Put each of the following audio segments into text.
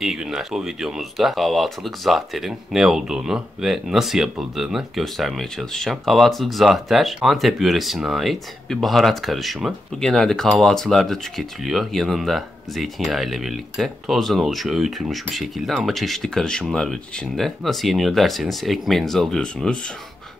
İyi günler. Bu videomuzda kahvaltılık zahterin ne olduğunu ve nasıl yapıldığını göstermeye çalışacağım. Kahvaltılık zahter Antep yöresine ait bir baharat karışımı. Bu genelde kahvaltılarda tüketiliyor. Yanında zeytinyağı ile birlikte. Tozdan oluşuyor öğütülmüş bir şekilde ama çeşitli karışımlar var içinde. Nasıl yeniyor derseniz ekmeğinizi alıyorsunuz.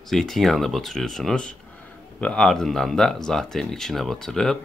Zeytinyağına batırıyorsunuz. Ve ardından da zahterin içine batırıp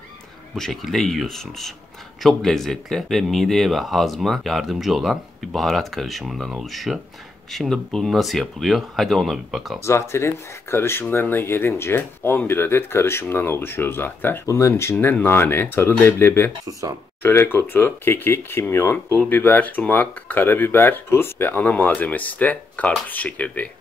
bu şekilde yiyorsunuz. Çok lezzetli ve mideye ve hazma yardımcı olan bir baharat karışımından oluşuyor. Şimdi bu nasıl yapılıyor? Hadi ona bir bakalım. Zahter'in karışımlarına gelince 11 adet karışımdan oluşuyor zahter. Bunların içinde nane, sarı leblebi, susam, çörek otu, kekik, kimyon, pul biber, sumak, karabiber, tuz ve ana malzemesi de karpuz çekirdeği.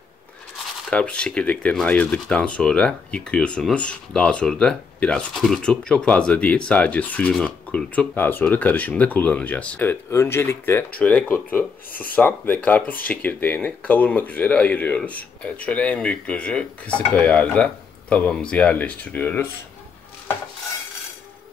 Karpuz çekirdeklerini ayırdıktan sonra yıkıyorsunuz. Daha sonra da biraz kurutup çok fazla değil sadece suyunu kurutup daha sonra karışımda kullanacağız. Evet öncelikle çörek otu, susam ve karpuz çekirdeğini kavurmak üzere ayırıyoruz. Evet şöyle en büyük gözü kısık ayarda tavamızı yerleştiriyoruz.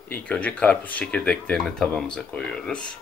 İlk önce karpuz çekirdeklerini tavamıza koyuyoruz.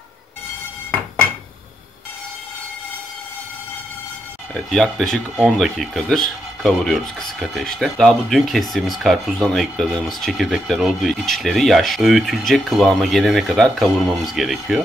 Evet, yaklaşık 10 dakikadır kavuruyoruz kısık ateşte. Daha bu dün kestiğimiz karpuzdan ayıkladığımız çekirdekler olduğu içleri yaş. Öğütülecek kıvama gelene kadar kavurmamız gerekiyor.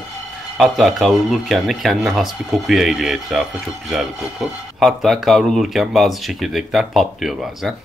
Hatta kavrulurken de kendine has bir koku yayılıyor etrafa. Çok güzel bir koku. Hatta kavrulurken bazı çekirdekler patlıyor bazen.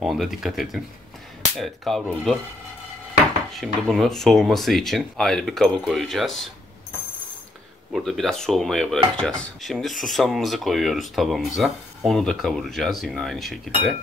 Onda dikkat edin. Evet kavruldu. Şimdi bunu soğuması için ayrı bir kaba koyacağız. Burada biraz soğumaya bırakacağız. Şimdi susamımızı koyuyoruz tavamıza. Onu da kavuracağız yine aynı şekilde.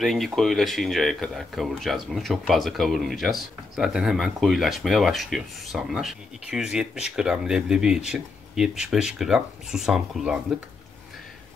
Rengi koyulaşıncaya kadar kavuracağız bunu. Çok fazla kavurmayacağız. Zaten hemen koyulaşmaya başlıyor susamlar. 270 gram leblebi için 75 gram susam kullandık.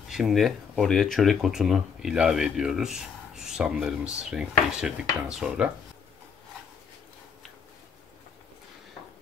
Şimdi oraya çörek otunu ilave ediyoruz. Susamlarımız renk değiştirdikten sonra.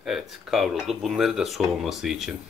Evet kavruldu. Bunları da soğuması için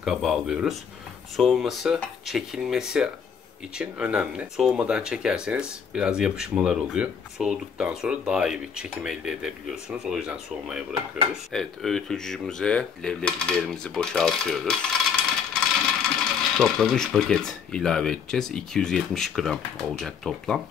kaba alıyoruz. Soğuması, çekilmesi için önemli. Soğumadan çekerseniz biraz yapışmalar oluyor. Soğuduktan sonra daha iyi bir çekim elde edebiliyorsunuz. O yüzden soğumaya bırakıyoruz. Evet öğütücümüze leblebilerimizi boşaltıyoruz. Toplam 3 paket ilave edeceğiz. 270 gram olacak toplam.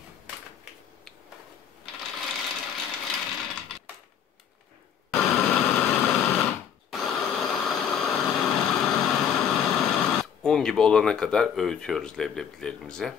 10 gibi olana kadar öğütüyoruz leblebilerimizi.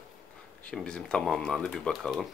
Şimdi bizim tamamlandı bir bakalım.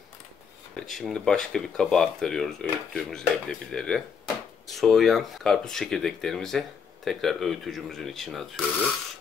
Şimdi başka bir kaba aktarıyoruz öğüttüğümüz leblebileri. Soğuyan karpuz çekirdeklerimizi tekrar öğütücümüzün içine atıyoruz.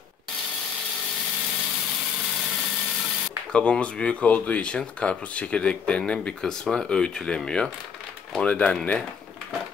Kabımız büyük olduğu için karpuz çekirdeklerinin bir kısmı öğütülemiyor. O nedenle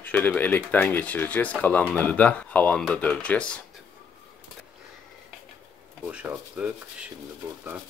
şöyle bir elekten geçireceğiz. Kalanları da havanda döveceğiz boşalttık. Şimdi buradan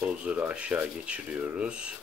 tozları aşağı geçiriyoruz.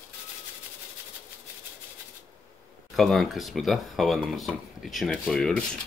Kalan kısmı da havanımızın içine koyuyoruz.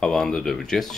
Havanda döveceğiz.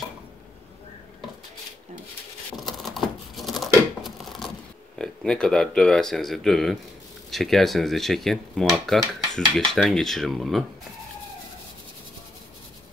Evet, ne kadar döverseniz de dövün. Çekerseniz de çekin. Muhakkak süzgeçten geçirin bunu.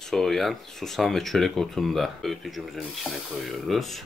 Soğuyan susam ve çörek otunu da öğütücümüzün içine koyuyoruz.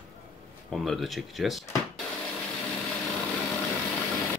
Onları da çekeceğiz.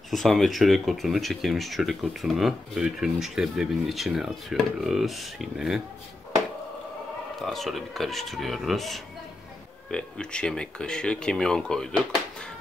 Susam ve çörek otunu, çekilmiş çörek otunu öğütülmüş leblebinin içine atıyoruz. Yine daha sonra bir karıştırıyoruz. Ve 3 yemek kaşığı kimyon koyduk.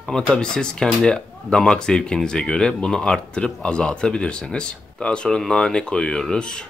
Ama tabii siz kendi damak zevkinize göre bunu arttırıp azaltabilirsiniz. Daha sonra nane koyuyoruz.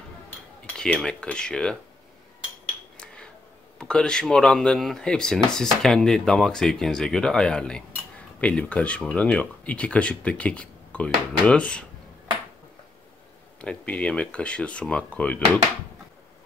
2 yemek kaşığı. Bu karışım oranlarının hepsini siz kendi damak zevkinize göre ayarlayın. Belli bir karışım oranı yok. 2 kaşık da kekik koyuyoruz. Evet bir yemek kaşığı sumak koyduk.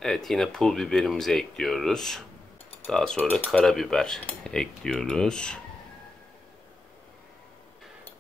Evet yine pul biberimizi ekliyoruz. Daha sonra karabiber ekliyoruz.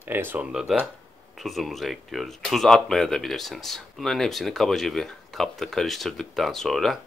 En sonunda da tuzumuzu ekliyoruz. Tuz atmaya da bilirsiniz. Bunların hepsini kabaca bir kapta karıştırdıktan sonra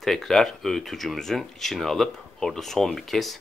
tekrar öğütücümüzün içine alıp orada son bir kez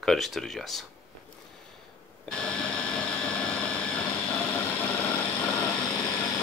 karıştıracağız.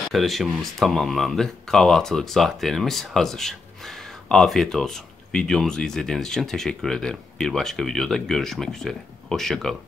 Karışımımız tamamlandı. Kahvaltılık zahterimiz hazır. Afiyet olsun. Videomuzu izlediğiniz için teşekkür ederim. Bir başka videoda görüşmek üzere. Hoşçakalın.